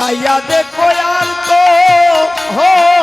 চাইয়া দেখো আর তো হয়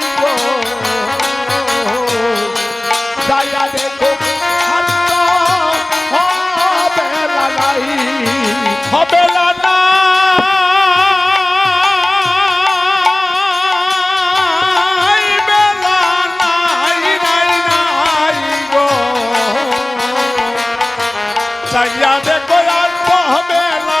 হইয়া দেখো অল্প হবে না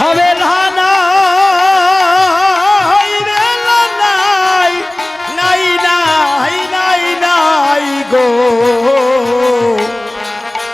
হবে না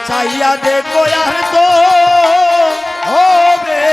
চাইয়া দেখো আর তো হবে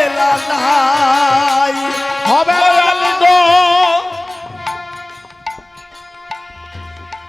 নাই। হবে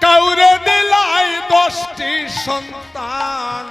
কাউরে দিলাই দশটি সন্তান।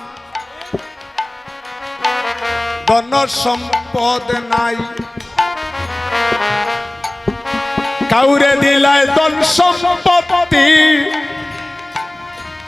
ধন সম্পদ নাই। কাউরে দিলাই ধন সম্পত্তি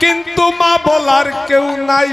কিন্তু মা বলার কেউ নাই।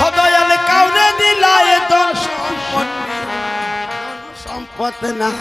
হদয়াল কাউরে দিলায় ধন সম্পত্তি সম্পদ নাই।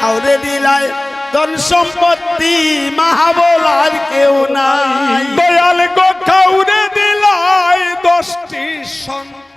কাউরে দিলায় ধন সম্পত্তি মাহাবলার কেউ নাই। দয়াল গো কাউরে দিলাই দশটি সন্তান।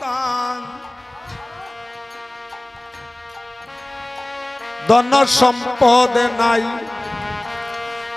ধন সম্পদ নাই।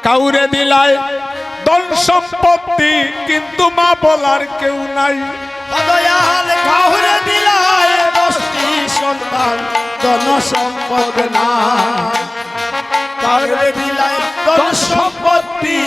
কাউরে দিলাই ধন সম্পত্তি কিন্তু মা বলার কেউ নাই। কাউরে দিলায় দশটি সন্তান ধন সম্পদ নাই। কাউরে দিলায় ধন সম্পত্তি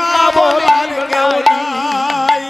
মা বলার কেউ নাই।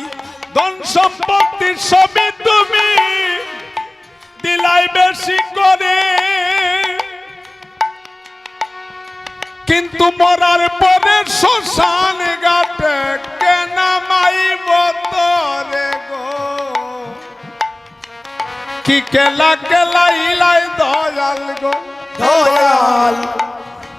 ধন সম্পত্তি সবই তুমি বেশি করে। কিন্তু মরার পরে শ্মশান গাটে কেনা মাই বতরে গো। কি কেলা কেলা ইলাই দয়াল গো। দয়াল।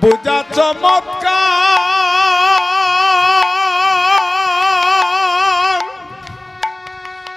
বুঝা চমৎকার।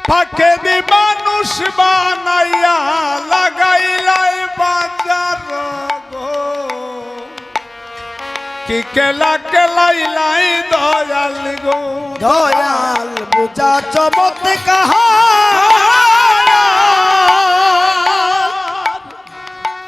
ফাঁকে দি মানুষ বানাইয়া কেলা কেলাইলাই দয়াল গো। দয়াল বুঝা চমৎ কাহা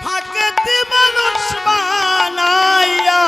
ফাঁকেতে মানুষ বানাইয়া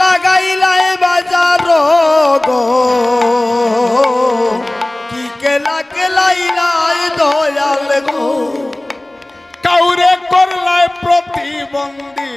লাগাইলাই বাজার গো। কি কেলা কেলাইলাই দয়াল গো। কাউরে করলাই প্রতিবন্ধী।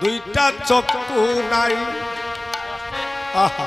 দুইটা চক্ষু নাই। আহা।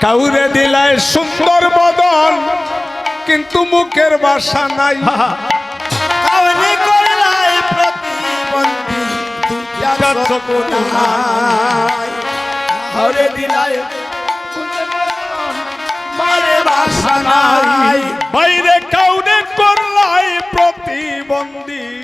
কাউরে দিলাই সুন্দর বদন কিন্তু মুখের বাসা নাই। কাউরে করলাই প্রতিবন্ধী দুইটা চক্ষু নাই। হরে দিলাই মারে বাসা নাই। বাইরে কাউরে করলাই প্রতিবন্ধী।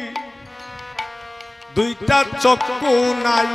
দুইটা চক্ষু নাই।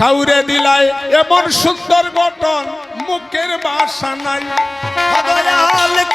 কাউরে দিলাই এমন সুন্দর গঠন মুখের বাসা নাই।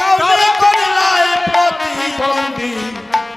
কাউরে প্রতিবন্ধী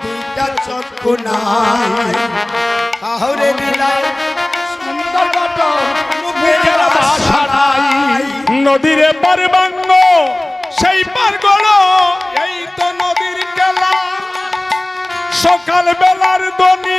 দুইটা চক্ষু নাই। কাউরে দিলাই সুন্দর গঠন মুখের বাসা নাই। নদীরে পার বাঙ্গ সেই পার গড় এই তো নদীর খেলা। সকাল বেলার দনি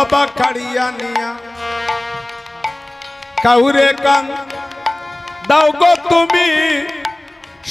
বাবা কাড়িয়া নিয়া। কাউরে কান দাও গো তুমি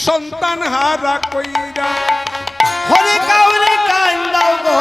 সন্তান হারা কইরা। হরে কাউরে কান্দাও গো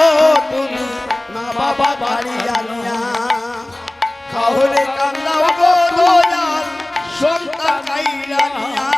তুমি মা বাবা বাড়ি আনিয়া কাউরে কান্দাও গো দয়াল সন্তান কাইরা নিয়া।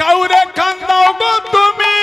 কাউরে কান্দাও গো তুমি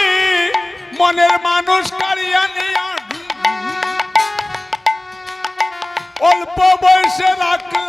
মনের মানুষ অল্প বয়সে রাখলাই